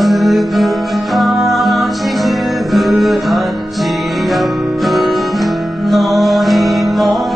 づく八十八夜のにも